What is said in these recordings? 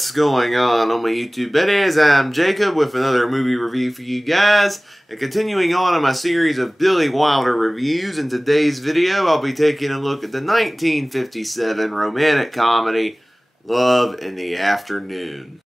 What's going on on my YouTube buddies? I'm Jacob with another movie review for you guys. And continuing on in my series of Billy Wilder reviews, in today's video I'll be taking a look at the 1957 romantic comedy Love in the Afternoon.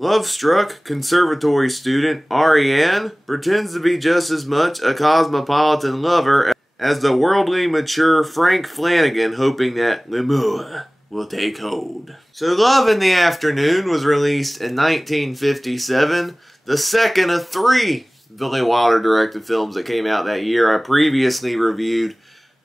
Love-struck conservatory student Ariane pretends to be just as much a cosmopolitan lover as the worldly mature Frank Flanagan hoping that l'amour will take hold. So Love in the Afternoon was released in 1957, the second of three Billy Wilder directed films that came out that year. I previously reviewed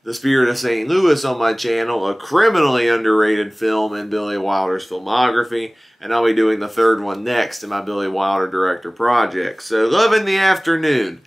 the Spirit of St. Louis on my channel, a criminally underrated film in Billy Wilder's filmography, and I'll be doing the third one next in my Billy Wilder director project. So, Love in the Afternoon.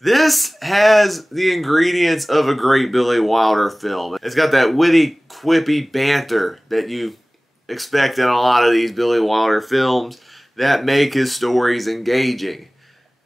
This has the ingredients of a great Billy Wilder film. It's got that witty, quippy banter that you expect in a lot of these Billy Wilder films that make his stories engaging.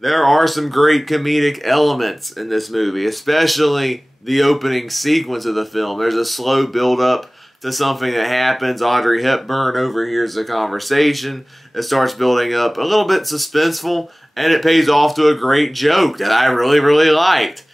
There are some great comedic elements in this movie, especially the opening sequence of the film. There's a slow build up to something that happens. Audrey Hepburn overhears the conversation. It starts building up a little bit suspenseful, and it pays off to a great joke that I really, really liked.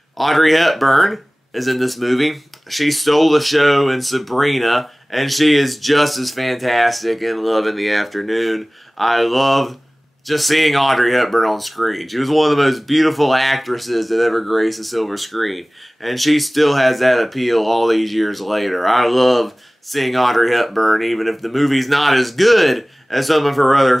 Audrey Hepburn is in this movie. She stole the show in Sabrina, and she is just as fantastic in Love in the Afternoon. I love just seeing Audrey Hepburn on screen. She was one of the most beautiful actresses that ever graced the silver screen. And she still has that appeal all these years later. I love seeing Audrey Hepburn, even if the movie's not as good as some of her other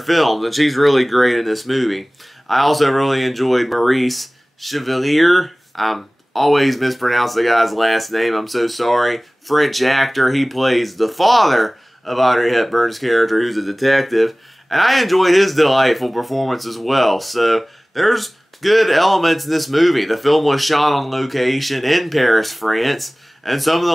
films. And she's really great in this movie. I also really enjoyed Maurice Chevalier. I'm always mispronounce the guy's last name. I'm so sorry. French actor. He plays the father of Audrey Hepburn's character, who's a detective. And I enjoyed his delightful performance as well. So there's good elements in this movie. The film was shot on location in Paris, France. And some of the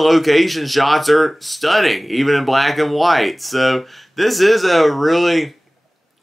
location shots are stunning, even in black and white. So this is a really,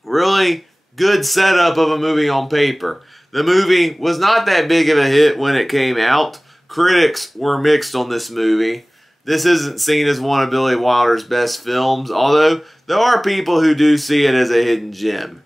really good setup of a movie on paper. The movie was not that big of a hit when it came out. Critics were mixed on this movie. This isn't seen as one of Billy Wilder's best films, although there are people who do see it as a hidden gem.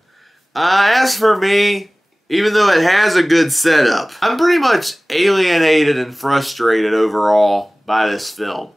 Uh, as for me, even though it has a good setup, I'm pretty much alienated and frustrated overall by this film.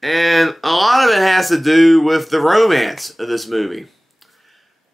And a lot of it has to do with the romance of this movie.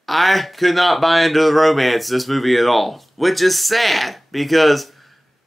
I could not buy into the romance of this movie at all, which is sad because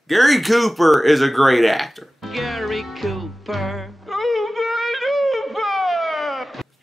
Gary Cooper is a great actor. Gary Cooper.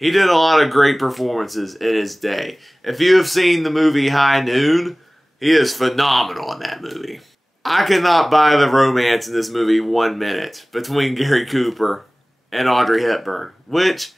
He did a lot of great performances in his day. If you have seen the movie High Noon, he is phenomenal in that movie. I cannot buy the romance in this movie one minute between Gary Cooper and Audrey Hepburn, which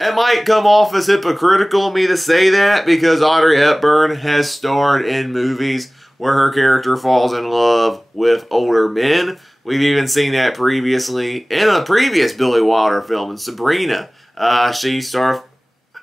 it might come off as hypocritical of me to say that because Audrey Hepburn has starred in movies where her character falls in love with older men. We've even seen that previously in a previous Billy Wilder film in Sabrina. Uh, she started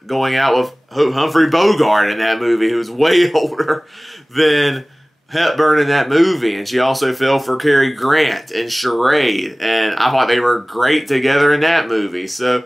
going out with Humphrey Bogart in that movie, who's way older than Hepburn in that movie. And she also fell for Cary Grant in Charade. And I thought they were great together in that movie. So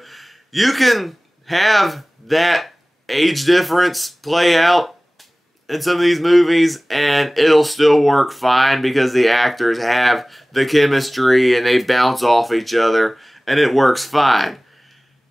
you can have that age difference play out in some of these movies and it'll still work fine because the actors have the chemistry and they bounce off each other and it works fine.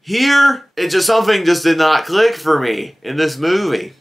Here, it just something just did not click for me in this movie.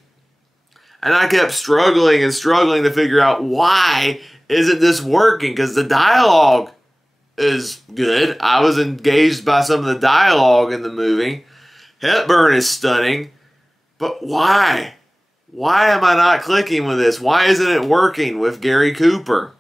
And I kept struggling and struggling to figure out why isn't this working because the dialogue is good. I was engaged by some of the dialogue in the movie. Hepburn is stunning. But why? why am I not clicking with this? Why isn't it working with Gary Cooper?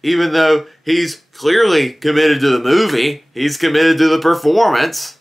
Even though he's clearly committed to the movie, he's committed to the performance.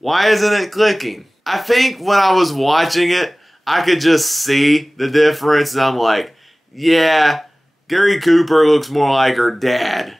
Why isn't it clicking? I think when I was watching it, I could just see the difference, and I'm like, yeah, Gary Cooper looks more like her dad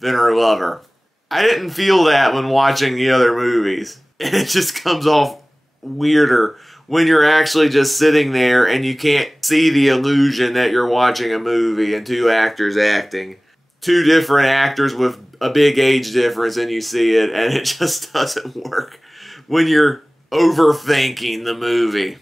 than her lover. I didn't feel that when watching the other movies. It just comes off weirder when you're actually just sitting there and you can't see the illusion that you're watching a movie and two actors acting. Two different actors with a big age difference and you see it and it just doesn't work when you're overthinking the movie.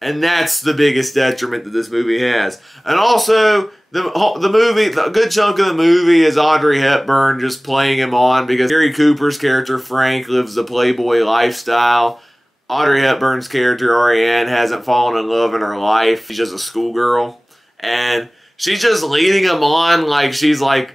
And that's the biggest detriment that this movie has. And also, the the movie, the good chunk of the movie is Audrey Hepburn just playing him on because Gary Cooper's character Frank lives the playboy lifestyle. Audrey Hepburn's character Ariane hasn't fallen in love in her life. She's just a schoolgirl. And she's just leading him on like she's like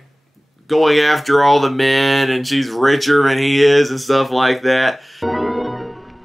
going after all the men and she's richer than he is and stuff like that.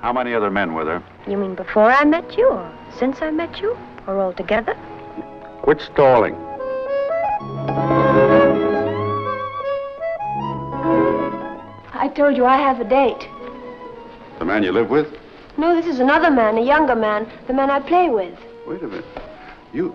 How many other men were there? You mean before I met you, or since I met you, or all together? Quit stalling. I told you I have a date. The man you live with? No, this is another man, a younger man, the man I play with. Wait a minute. You.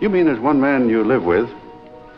You mean there's one man you live with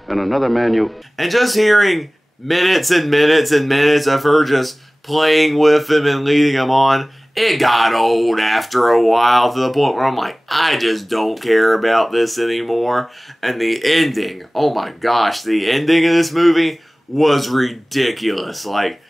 and another man you. And just hearing minutes and minutes and minutes of her just playing with him and leading him on, it got old after a while to the point where I'm like, I just don't care about this anymore. And the ending, oh my gosh, the ending of this movie was ridiculous. Like,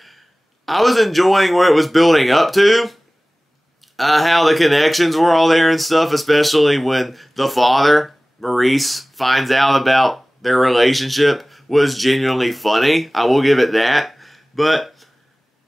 I was enjoying where it was building up to. Uh, how the connections were all there and stuff, especially when the father, Maurice, finds out about their relationship was genuinely funny. I will give it that. But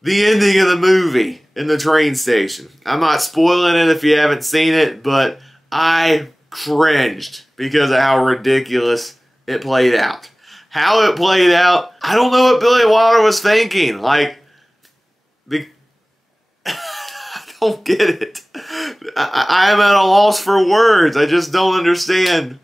the ending of the movie in the train station. I'm not spoiling it if you haven't seen it, but I cringed because of how ridiculous it played out. How it played out, I don't know what Billy Wilder was thinking. Like, I don't get it. I am at a loss for words. I just don't understand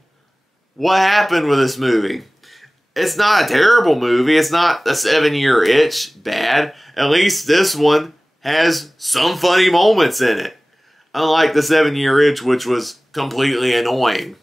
what happened with this movie. It's not a terrible movie. It's not a seven year itch bad. At least this one has some funny moments in it. Unlike the seven year itch, which was completely annoying.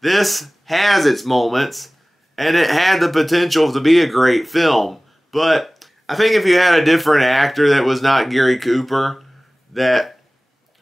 This has its moments, and it had the potential to be a great film. But I think if you had a different actor that was not Gary Cooper, that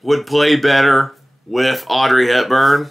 would play better with Audrey Hepburn,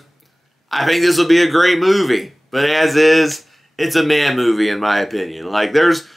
I think this would be a great movie. But as is, it's a man movie in my opinion. Like there's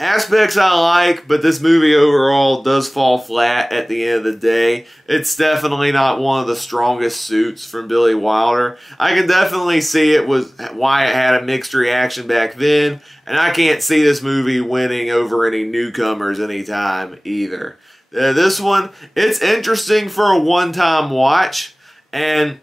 aspects I like, but this movie overall does fall flat at the end of the day. It's definitely not one of the strongest suits from Billy Wilder. I can definitely see it was why it had a mixed reaction back then, and I can't see this movie winning over any newcomers anytime either. Uh, this one, it's interesting for a one-time watch, and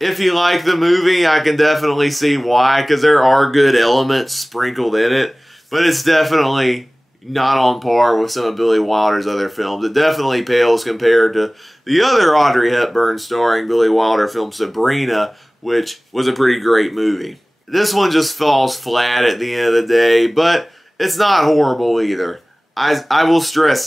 if you like the movie, I can definitely see why, because there are good elements sprinkled in it, but it's definitely not on par with some of Billy Wilder's other films. It definitely pales compared to the other Audrey Hepburn starring Billy Wilder film Sabrina, which was a pretty great movie. This one just falls flat at the end of the day, but it's not horrible either. I, I will stress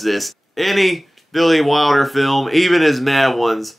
this. Any Billy Wilder film, even his mad ones,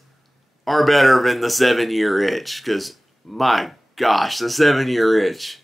are better than the seven year itch because my gosh, the seven year itch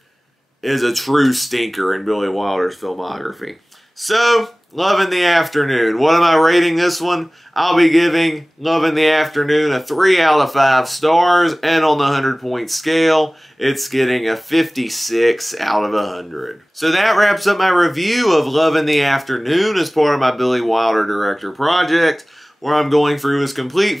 is a true stinker in Billy Wilder's filmography. So, Love in the Afternoon. What am I rating this one? I'll be giving Love in the Afternoon a 3 out of 5 stars, and on the 100 point scale, it's getting a 56 out of 100. So that wraps up my review of Love in the Afternoon as part of my Billy Wilder Director Project where I'm going through his complete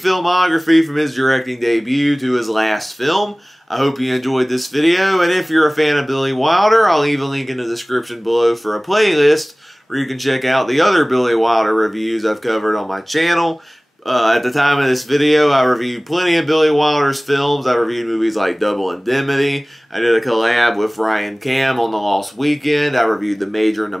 filmography from his directing debut to his last film. I hope you enjoyed this video, and if you're a fan of Billy Wilder, I'll leave a link in the description below for a playlist where you can check out the other Billy Wilder reviews I've covered on my channel. Uh, at the time of this video, I reviewed plenty of Billy Wilder's films. I reviewed movies like Double Indemnity. I did a collab with Ryan Cam on The Lost Weekend. I reviewed The Major and the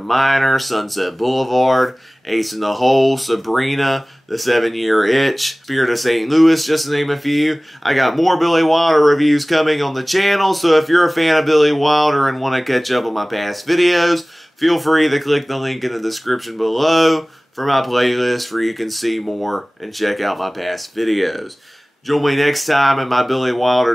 Minor, Sunset Boulevard, Ace in the Hole, Sabrina, The Seven Year Itch, Spirit of St. Louis, just to name a few. I got more Billy Wilder reviews coming on the channel, so if you're a fan of Billy Wilder and want to catch up on my past videos, feel free to click the link in the description below for my playlist where you can see more and check out my past videos. Join me next time in my Billy Wilder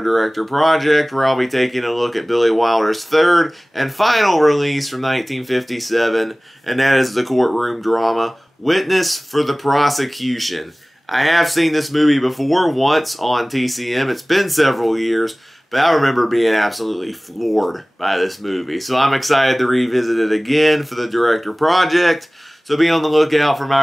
Director Project where I'll be taking a look at Billy Wilder's third and final release from 1957 and that is the courtroom drama Witness for the Prosecution. I have seen this movie before once on TCM. It's been several years, but I remember being absolutely floored by this movie. So I'm excited to revisit it again for the director project. So be on the lookout for my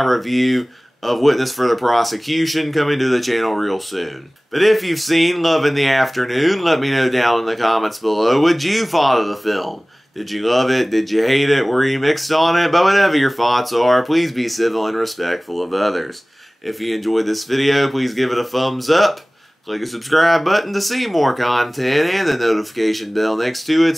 review of Witness for the Prosecution coming to the channel real soon. But if you've seen Love in the Afternoon, let me know down in the comments below. Would you follow the film? Did you love it? Did you hate it? Were you mixed on it? But whatever your thoughts are, please be civil and respectful of others. If you enjoyed this video, please give it a thumbs up. Click the subscribe button to see more content and the notification bell next to it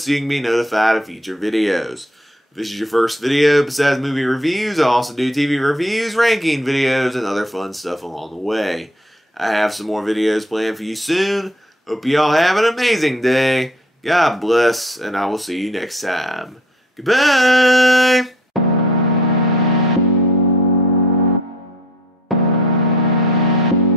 so you can be notified of future videos. If this is your first video besides movie reviews, I also do TV reviews, ranking videos, and other fun stuff along the way. I have some more videos planned for you soon. Hope you all have an amazing day. God bless, and I will see you next time. Goodbye!